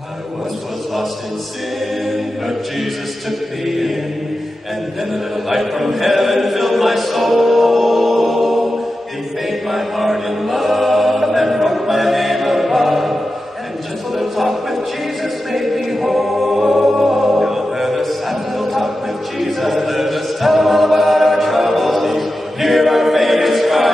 I once was lost in sin, but Jesus took me in, and then a little light from heaven filled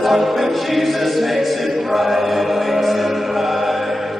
tongue when Jesus makes it cry, it makes it bright.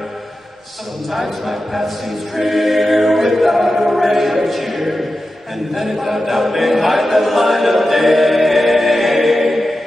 Sometimes my path seems clear without a ray of cheer, and then if I doubt behind the light of day,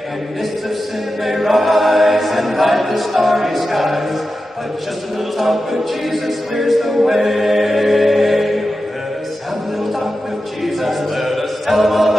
and mist of sin may rise and hide the starry skies, but just a little talk with Jesus clears the way. Let us have a little talk with Jesus, let us tell him.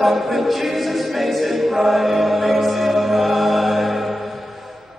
talk with Jesus makes it right. Makes it right.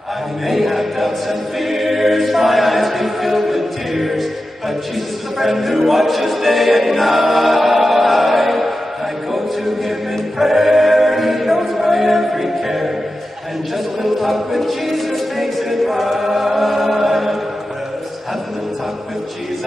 I may have doubts and fears, my eyes be filled with tears, but Jesus is a friend who watches day and night. I go to him in prayer, he knows my every care, and just a little talk with Jesus makes it right. Let's have a little talk with Jesus,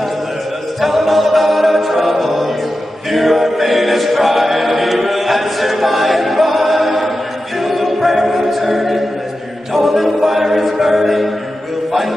tell him all about our troubles, hear our faintest cry.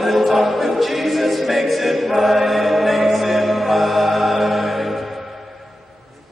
little talk with Jesus makes it right, makes it right.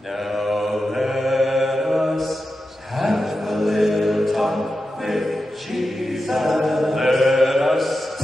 Now let us have a little talk with Jesus. Let us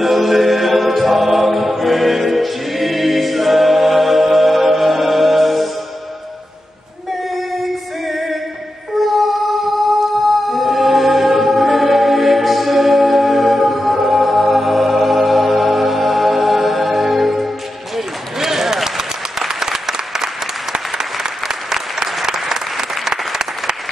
the living.